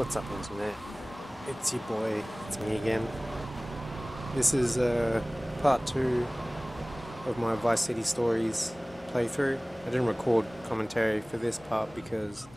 What's up, internet? It's your boy, it's me again. This is uh, part two of my Vice City Stories playthrough. I didn't record commentary for this part because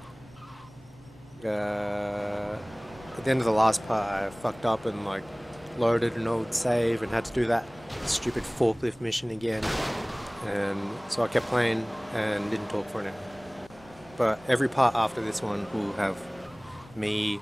uh, at the end of the last part I fucked up and like loaded an old save and had to do that stupid forklift mission again. And so I kept playing and didn't talk for an hour. But every part after this one will have me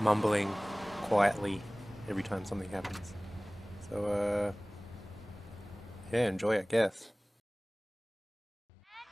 mumbling quietly every time something happens. So, uh, yeah, enjoy, I guess.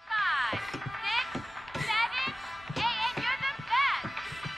Five, six, seven, eight, and you're the best.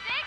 Six,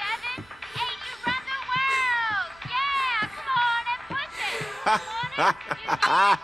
seven, eight, you run the world. Yeah, come on and push it. Come on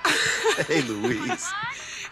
and hey, Louise.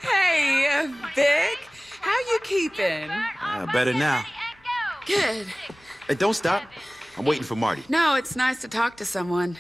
Hey, uh, Vic, how you keeping? Uh, better now. Good. Hey, don't stop. I'm waiting for Marty. No, it's nice to talk to someone.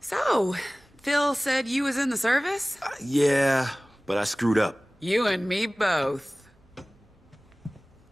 So, Phil said you was in the service? Uh, yeah, but I screwed up. You and me both.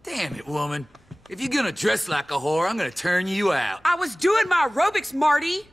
Damn it, woman. If you're gonna dress like a whore, I'm gonna turn you out. I was doing my aerobics, Marty!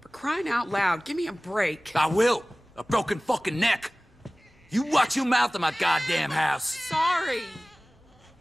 For crying out loud, give me a break. I will. A broken fucking neck. You watch your mouth in my goddamn house. Sorry.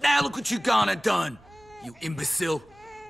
Now look what you gone and done, you imbecile.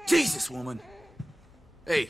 Jesus, woman. Hey,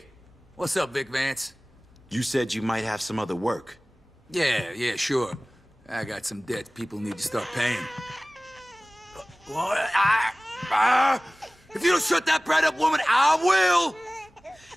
what's up, Vic Vance? You said you might have some other work. Yeah, yeah, sure. I got some debts people need to start paying. What? I, ah, if you don't shut that brat up, woman, I will!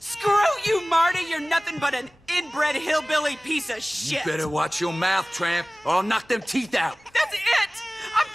Screw you, Marty! You're nothing but an inbred hillbilly piece of shit! You better watch your mouth, tramp, or I'll knock them teeth out. That's it!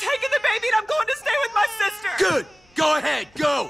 Taking the baby and I'm going to stay with my sister! Good! Go ahead, go!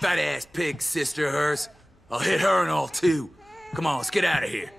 Fat ass pig sister hers. I'll hit her and all too. Come on, let's get out of here.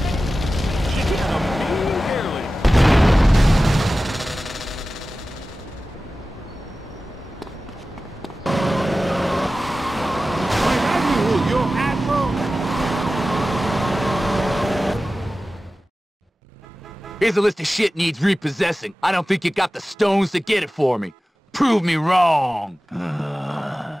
Here's a list of shit needs repossessing. I don't think you got the stones to get it for me. Prove me wrong.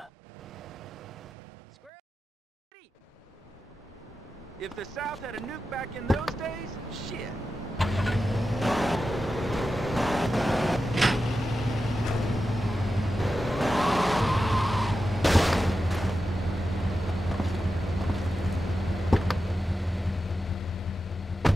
If the South had a nuke back in those days, shit.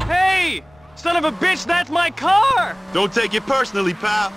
Hey! Son of a bitch, that's my car! Don't take it personally, pal.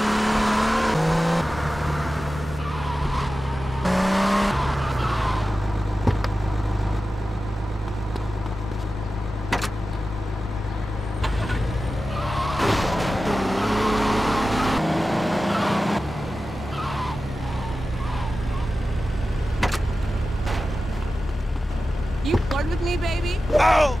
You flirt with me, baby? Oh!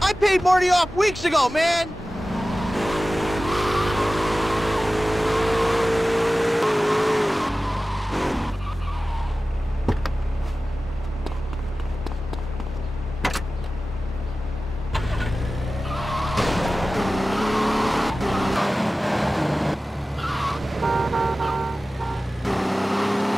I paid Marty off weeks ago, man!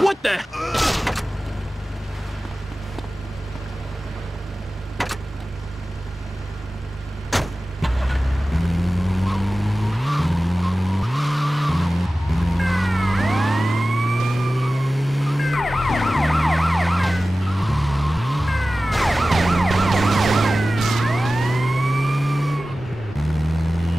What the?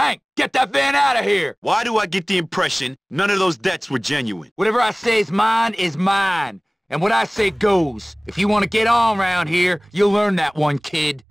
Hank, get that van out of here! Why do I get the impression none of those debts were genuine? Whatever I say is mine is mine. And what I say goes. If you want to get on around here, you'll learn that one, kid.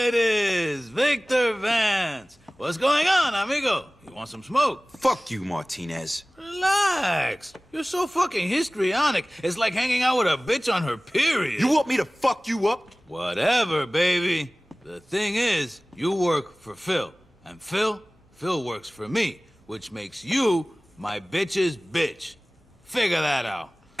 Amigo? You want some smoke? Fuck you, Martinez. Relax. You're so fucking histrionic. It's like hanging out with a bitch on her period. You want me to fuck you up? Whatever, baby. The thing is, you work for Phil. And Phil, Phil works for me, which makes you my bitch's bitch. Figure that out.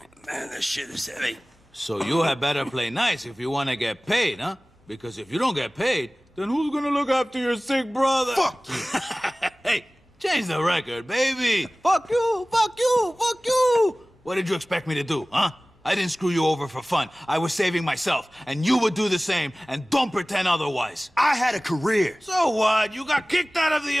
Man, this shit is heavy. So you had better play nice if you want to get paid, huh? Because if you don't get paid, then who's gonna look after your sick brother? Fuck you. hey, change the record, baby. fuck you, fuck you, fuck you. What did you expect me to do, huh? I didn't screw you over for fun. I was saving myself, and you would do the same, and don't pretend otherwise. I had a career. So what? You got kicked out of the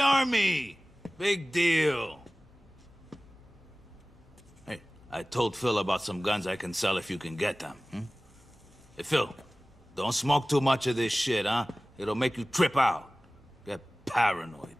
army. Big deal. Hey, I told Phil about some guns I can sell if you can get them. Hmm? Hey, Phil, don't smoke too much of this shit, huh? It'll make you trip out. Get paranoid.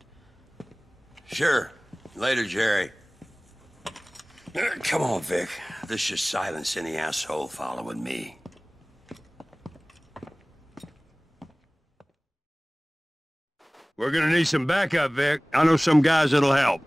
Sure. Later, Jerry. Come on, Vic. This should silence any asshole following me. We're gonna need some backup, Vic. I know some guys that'll help.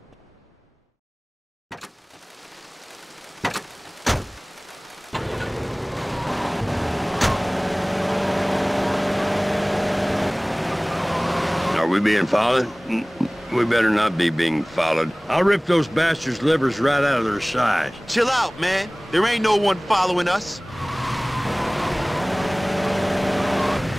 We being followed? Mm, We better not be being followed. I'll rip those bastards' livers right out of their sides. Chill out, man. There ain't no one following us.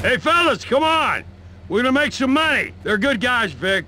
Hey, fellas, come on! We're gonna make some money. They're good guys, Vic.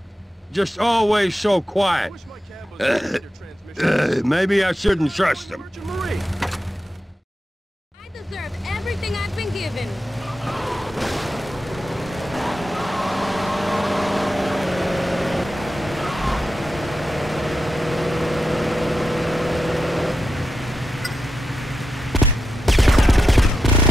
Just always so quiet. Uh, maybe I shouldn't trust them.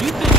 You think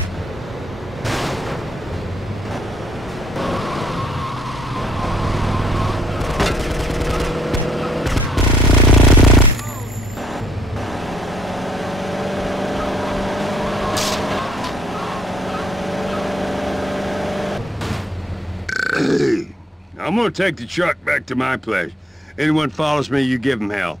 I'm gonna take the truck back to my place. Anyone follows me, you give them hell.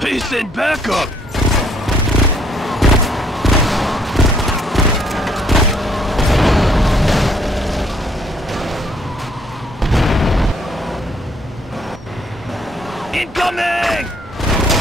He sent backup!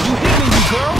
You hit me, you girl!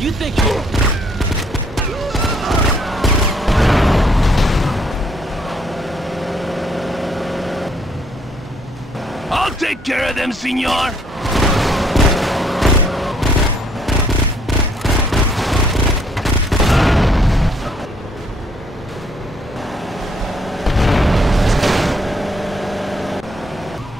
You think you're... I'll take care of them, senor!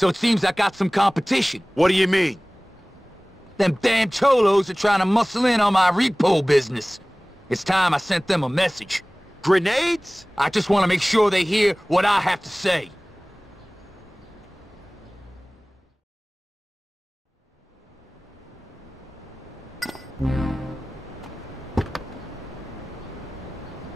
So it seems I got some competition. What do you mean? Them damn cholos are trying to muscle in on my repo business. It's time I sent them a message. Grenades? I just want to make sure they hear what I have to say.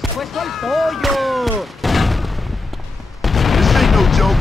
Pescuezo al pollo. This ain't no joke.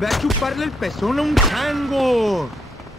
Ve a chuparle el pezón a un chango.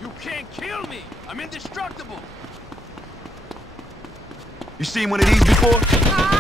You can't kill me. I'm indestructible. You seen one of these before?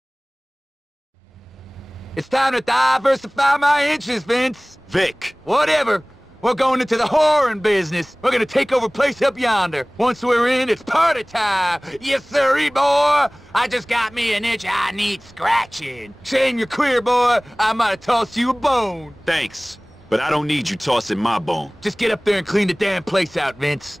It's time to diversify my interests, Vince. Vic. Whatever. We're going into the whoring business. We're gonna take over place up yonder. Once we're in, it's party time. Yes, sirree, boy. I just got me an itch I need scratching. Shame you're queer, boy. I might have tossed you a bone. Thanks. But I don't need you tossing my bone. Just get up there and clean the damn place out, Vince.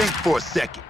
Think for a second.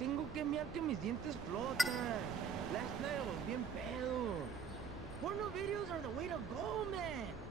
Tengo que mirar que mis dientes flotan. Last night I was bien pedo. Porno videos are the way to go, man.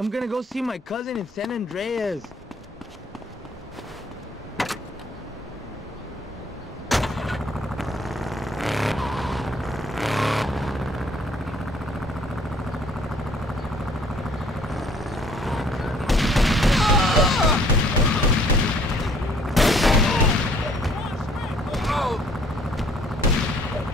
I'm gonna go see my cousin in San Andreas.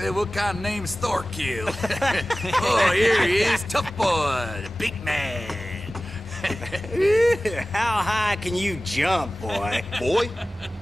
Said, what kind of name's Thorkill? oh, here he is, tough boy, big man. How high can you jump, boy? Boy?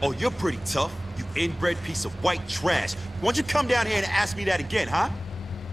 Oh, you're pretty tough. You inbred piece of white trash. Why don't you come down here and ask me that again, huh?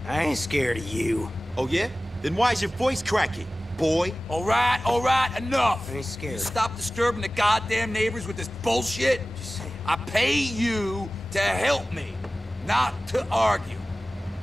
I ain't scared of you. Oh, yeah? Then why is your voice cracking, boy? All right, all right, enough. I ain't scared. Stop disturbing the goddamn neighbors with this bullshit. I pay you to help me, not to argue.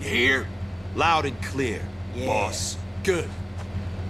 You hear? Loud and clear, Yeah. boss. Good.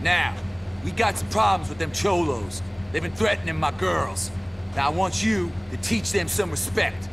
Now, we got some problems with them cholos. They've been threatening my girls. Now I want you to teach them some respect.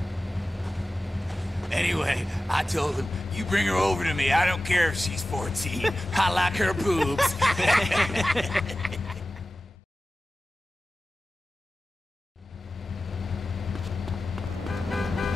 Anyway, I told them, you bring her over to me. I don't care if she's 14. I like her boobs.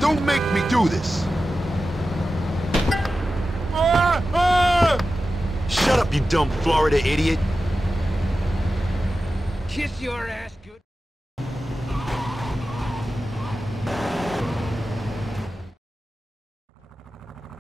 Don't make me do this. Shut up, you dumb Florida idiot. Kiss your ass good.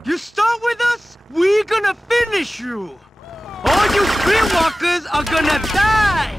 You start with us, we're gonna finish you! All you streetwalkers are gonna die!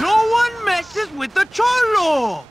No one messes with the cholo!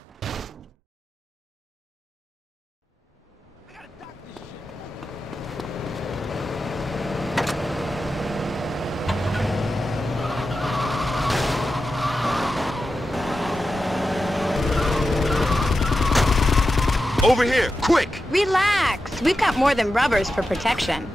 Over here, quick! Relax. We've got more than rubbers for protection.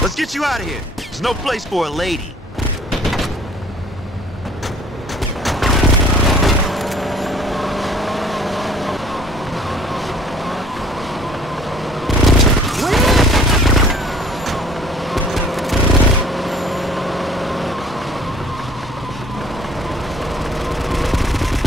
Let's get you out of here. There's no place for a lady.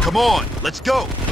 Come on, let's go.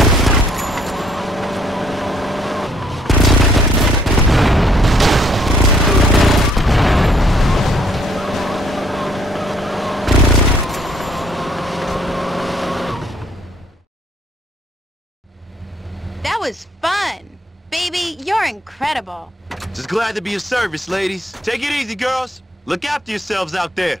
incredible. Just glad to be of service, ladies. Take it easy, girls. Look after yourselves out there.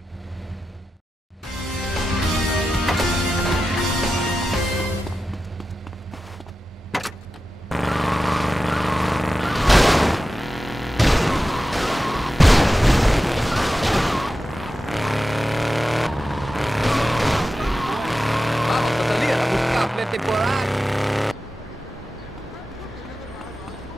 temporada.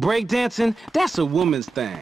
Breakdancing, that's a woman's thing.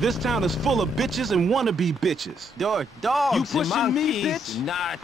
This town is full of bitches and wannabe bitches. There are dogs You pushing me, monkeys, bitch? Not.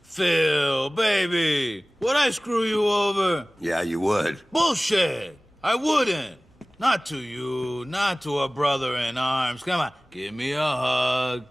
Phil, baby, would I screw you over? Yeah, you would. Bullshit! I wouldn't. Not to you, not to a brother in arms. Come on, give me a hug.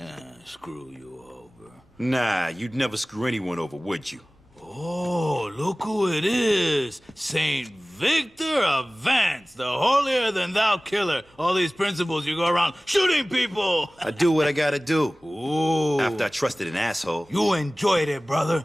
Ah, screw you over. Nah, you'd never screw anyone over, would you? Oh, look who it is. Saint Victor of Vance, the holier than thou killer. All these principles you go around shooting people. I do what I gotta do. Ooh. After I trusted an asshole. You enjoyed it, brother.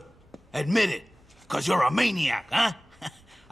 Admit it. Cause you're a maniac, huh?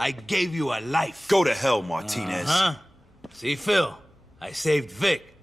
I gave you a life. Go to hell, Martinez. Huh? See, Phil, I saved Vic.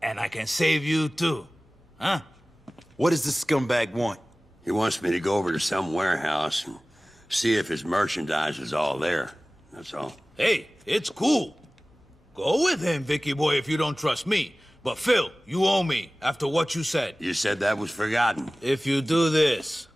And I can save you too. Huh? What does this scumbag want? He wants me to go over to some warehouse and see if his merchandise is all there. That's all. Hey, it's cool. Go with him, Vicky boy, if you don't trust me. But Phil, you owe me after what you said. You said that was forgotten. If you do this.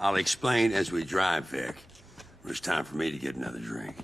I'll explain as we drive, Vic. It's time for me to get another drink.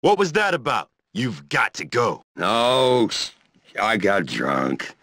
What was that about? You've got to go. No, I got drunk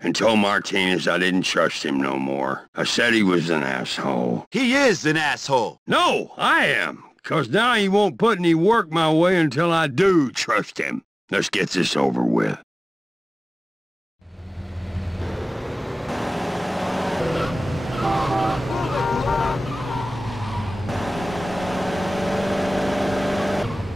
and told Martinez I didn't trust him no more. I said he was an asshole. He is an asshole. No, I am. Cause now he won't put any work my way until I do trust him. Let's get this over with.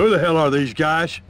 Who the hell are these guys?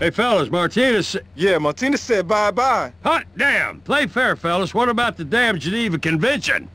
Hey, fellas, Martinez... Yeah, Martinez said bye-bye. Hot damn! Play fair, fellas. What about the damn Geneva Convention?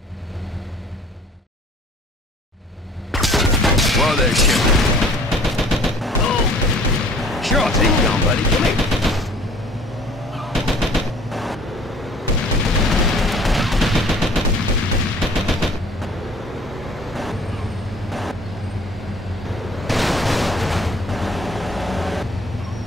Whoa there, Ship. Sure, I'll take you on, buddy. Come here.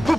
For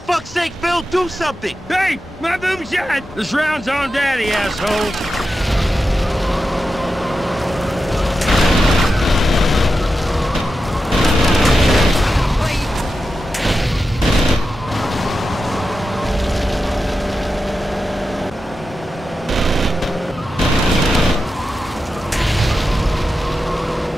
Phil, do something! Hey, my boom shot! This round's on daddy, asshole.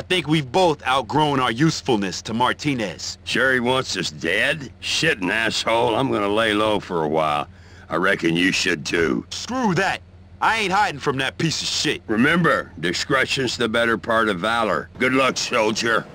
I think we've both outgrown our usefulness to Martinez. Sure he wants us dead? Shitting asshole, I'm gonna lay low for a while. I reckon you should too. Screw that. I ain't hiding from that piece of shit. Remember, discretion's the better part of valor. Good luck, soldier.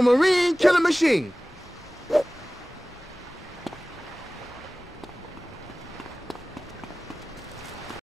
A Marine killing machine.